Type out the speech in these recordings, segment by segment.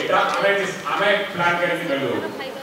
एटाक्रेटिस अनेक प्लान करेसिदल्लु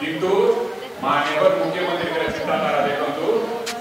किंतु ಮಾನ್ಯವರು ಮುಖ್ಯಮಂತ್ರಿಗಳ ಚಿಂತಾಧಾರಬೇಕಂದು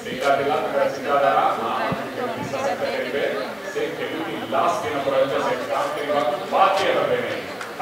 ಸಿಕ್ಕಾದಿಲ್ಲ ಅದರ ಚಿಂತಾಧಾರ ಸದಸ್ಯರಿಗೆ ಸೇರಿ ಲಾಸ್ಟ್ ದಿನ ಬರಂತ ಸಾರ್ವಜನಿಕ ಬಾಕಿ ಬರಬೇನೆ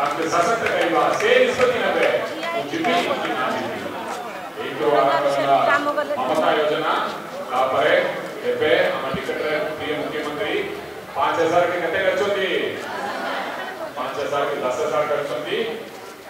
ಅಂತ ಸಶಕ್ತ ಕೈವಾ ಸೇರಿ ಸುತ್ತಿನವೆ ಜಿಮ್ಮಿ ಏಕೋ ಮಮತಾ ಯೋಜನಾ ತಾಪರೆ ಎಬೆ ನಮ್ಮ ಟಿಕೆಟ್ ಪ್ರಿಯ ಮುಖ್ಯಮಂತ್ರಿ 5000 के कते ಸಂಧಿ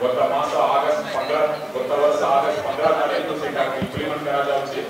ગત માસ ઓગસ્ટ 15 ગત વર્ષ ઓગસ્ટ 15 તારીખનો સેટા ઇમ્પ્લિમેન્ટ કરાયા છે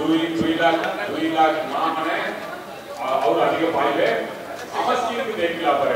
2 2 લાખ 2 લાખ માને और अधिक पाइले समस्या की देखला पर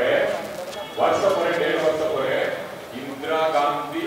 वर्ष पर डेढ़ वर्ष पर इंदिरा गांधी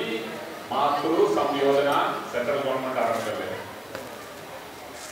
मातृ संयोजना सेंट्रल गवर्नमेंट आरंभ कर ले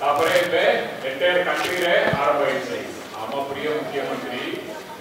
तापरे पे एंटायर कंट्री रे आरंभ है हम प्रिय मुख्यमंत्री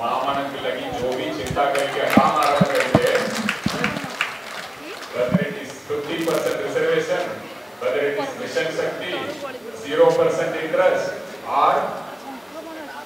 महामानव लगी जो भी चिंता करके काम आरंभ करेंगे whether it is 50 percent reservation, whether it is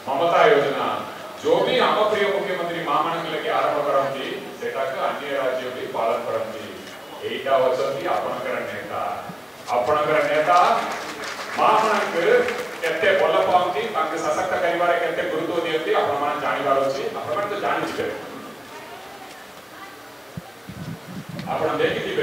ममता योजना जो भी हम प्रिय मुख्यमंत्री महामानव की आरंभ करती सेटाक अन्य राज्यों की पालन करती एटा वचन की अपनकर नेता अपनकर नेता પરિવારે કેતે ગુરુત્વ દિયંતિ આપણમાન જાણીବାର ଅଛି આપણમાન તો જાଣିଥିବେ ଆପଣ ଦେଖିଥିବେ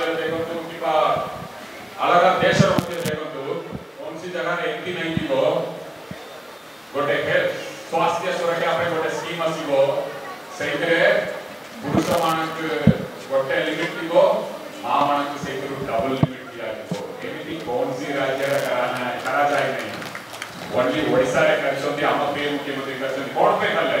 ಕರ್ನಾಟಕದಲ್ಲಿ ಒಡಿಶಾ ಕರೆಸೋಕೆ ಆಮ ಪಿ ಮುಖ್ಯಮಂತ್ರಿ ಕರೆಸೋದು ಕೊಡ್ಬೇಕಲ್ಲೇ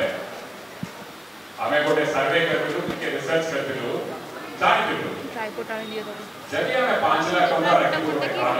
ಆಮೇಲೆ ಸರ್ವೆ ಕರ್ಬಿಟ್ಟು ಇದಕ್ಕೆ ರಿಸರ್ಚ್ ಕರ್ಬಿಟ್ಟು ಸಾಯ್ಬಿಟ್ಟು ಜರಿ ಆಮೇಲೆ ಪಾಂಚ್ ಲಾಖ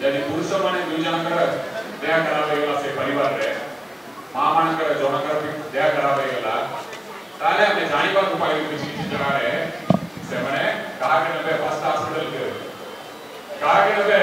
यदि पुरुषों माने दुजन कर दया करावे गेला से परिवार रे मां कर जन कर दया करावे गेला ताले हमें जानी बात उपाय की चीज करा रे से माने कहा के फर्स्ट हॉस्पिटल के कहा के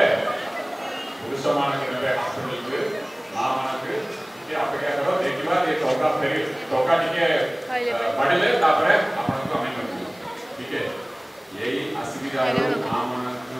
විශ්වමානකරන හස්තවලට ආමනක ඉතින් අපේ කරොත් ඒක ඉවර ඒ තෝකා පෙරි තෝකා ටිකේ බඩල තාපර අපනක කමෙන් කරනවා ठीक है यही असुविधाओं आमनक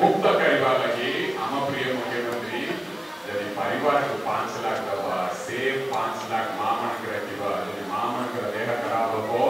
मुक्त करवा लगे हम प्रिय मुख्यमंत्री यदि परिवार को पांच लाख दवा सेब पांच लाख मामन कर मामन कर देह खराब हो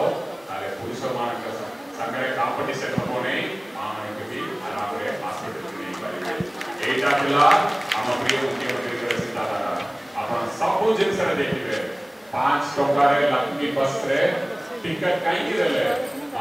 खिलाफ आम प्रिय मुख्यमंत्री सिद्धाराम आपण सब जिनस देखिए पांच टकर लक्ष्मी बस रे टिकट कहीं दे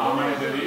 आम जदि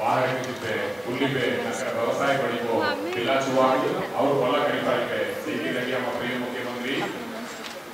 ಬಾಹರ ಹಿಡಿತೆ ಹುಲ್ಲಿಬೆ ನಂತರ ವ್ಯವಸಾಯ ಬೆಳಿಬೋ ಇಲ್ಲ ಚುವಾಡಿ ಅವ್ರು ಹೊಲ ಕಡಿಪಾರಿಕೆ ಹೀಗಿದಾಗಿ ನಮ್ಮ ಪ್ರಿಯ ಮುಖ್ಯಮಂತ್ರಿ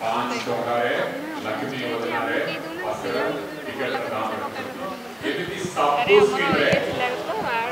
ಪಾಂಚ್ ಟೋಕಾರೆ ಲಕ್ಷ್ಮಿ ಯೋಜನಾರೆ ಹಸಿರ ಟಿಕೆಟ್ ದಾನ ये भी सब कुछ स्कीम है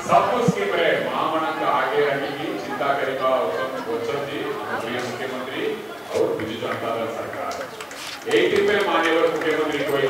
सब कुछ स्कीम है मामना का आगे आगे की चिंता करने का वचन जी प्रिय मुख्यमंत्री और बिजू जनता दल सरकार एक दिन में मान्यवर मुख्यमंत्री कोई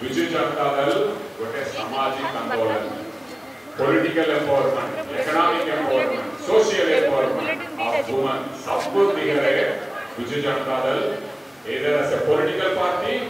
बिजू जनता दल गोटे सामाजिक आंदोलन political empowerment economic empowerment social empowerment of women सबको दिखे बिजू जनता दल इधर से political party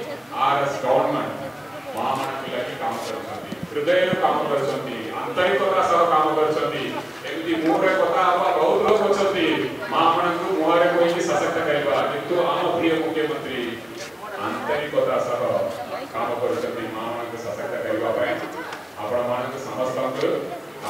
R S government महामंडल की काम करती हृदय काम करती ଆନ୍ତରିକତା ସହ କାମ କରିଛନ୍ତି ଏମିତି ମୁହଁରେ କଥା ହେବା ବହୁତ ଲୋକ ଅଛନ୍ତି ମା ମାନଙ୍କୁ ମୁହଁରେ କହିକି ସଶକ୍ତ କରିବା କିନ୍ତୁ ଆମ ପ୍ରିୟ ମୁଖ୍ୟମନ୍ତ୍ରୀ ଆନ୍ତରିକତା ସହ କାମ କରୁଛନ୍ତି ମା ମାନଙ୍କୁ ସଶକ୍ତ କରିବା ପାଇଁ ଆପଣମାନଙ୍କୁ ସମସ୍ତଙ୍କୁ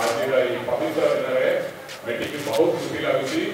ଆଜିର ଏହି ପବିତ୍ର ଦିନରେ ଭେଟିକି ବହୁତ ଖୁସି ଲାଗୁଛି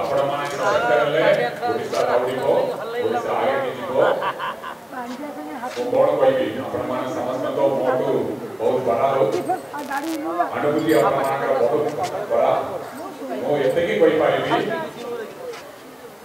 ଆପଣମାନେ ସଶକ୍ତ ହେଲେ ଓଡ଼ିଶା ଦୌଡ଼ିବ ଓଡ଼ିଶା ଆଗେଇ ଯିବ କ'ଣ କହିବି ଆପଣମାନେ ସମସ୍ତଙ୍କ ମୋଠୁ बहुत बड़ा हो अनुभूति हाँ, बहुत बड़ा वो इतने की कोई पाई भी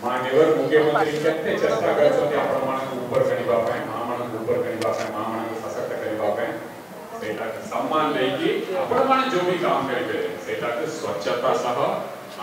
मान्यवर मुख्यमंत्री कितने चर्चा कर सकते हैं प्रमाण ऊपर करने बाप हैं मामला ऊपर करने बाप हैं मामला को सशक्त करने बाप हैं सेठा के सम्मान नहीं कि जो भी काम करेंगे सेठा के स्वच्छता सह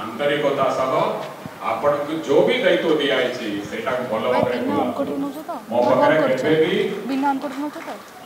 अंतरिक्षता सह आपण को जो भी दायित्व दिया है जी सेटा को बोलवा रहे हो मोपकरे कितने भी बिना अंकुर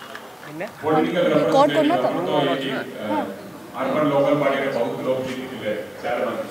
ರೆಕಾರ್ಡ್ ಕೊಡ್ನ ಅರ್ಬನ್ ಲೋಕಲ್ ಬಾಡಿಗೆ ಬಹುತ ಲೋಕ ಜೀತಿದಿಲ್ಲ ಚಾರ್ ಮಂದಿ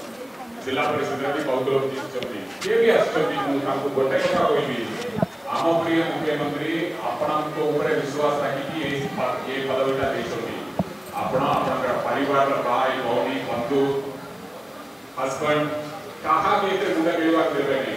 ಜಿಲ್ಲಾ ಪರಿಷದರಲ್ಲಿ ಬಹುತ ಲೋಕ ಜೀತಿଛନ୍ତି ಕೆ ಬಿ ಅಷ್ಟೊತ್ತಿ ನಾವು ಗೊಟ್ಟೆ ಕಥಾ ಕೊಯ್ವಿ ಆಮ ಪ್ರಿಯ ಮುಖ್ಯಮಂತ್ರಿ ଆପଣଙ୍କ ଉପରେ ವಿಶ್ವಾಸ ಹಾಕಿ ಈ ಪದವಿನ ଦେଇଛନ୍ତି ଆପଣ ଆପଣଙ୍କର ପରିବାରର ଭାଇ ଭଉଣୀ ବନ୍ଧୁ ହଜବେଣ୍ଡ କାହାକୁ ଏଥିରେ ମୁଣ୍ଡ ମିଳିବାକୁ ଦେବେନି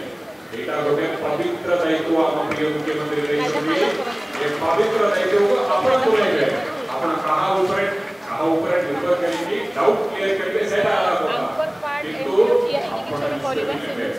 ଏଇଟା ଗୋଟେ ପବିତ୍ର ଦାୟିତ୍ୱ ଆମ ପ୍ରିୟ ମୁଖ୍ୟମନ୍ତ୍ରୀ ଦେଇଛନ୍ତି ये पवित्र रहते हुए अपन को नहीं गए अपन कहां ऊपर कहां ऊपर निर्भर करेंगे डाउट क्लियर करके सेटा आ रहा होगा तो किंतु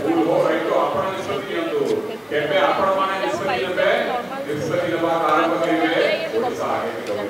भूल हो तो अपन ने निष्पत्ति हम तो कहते अपन माने इस पर जब है इस निष्पत्ति जब आरंभ है तो सारे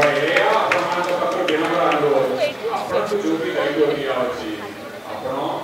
और ये अपन का तो बिना रहा लो अपन तो जो भी कहीं हो गया हो जी अपनों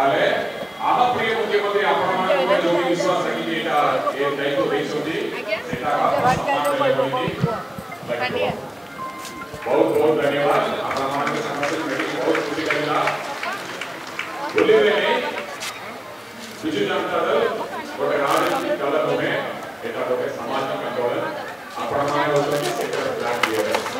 आले आला प्रिय मुख्यमंत्री आपण माझ्यावर जो विश्वास आहे की एटा हे दैव देश होती धन्यवाद बहुत बहुत धन्यवाद आपण माझ्या समोर मी बहुत खुशी करणार बोलले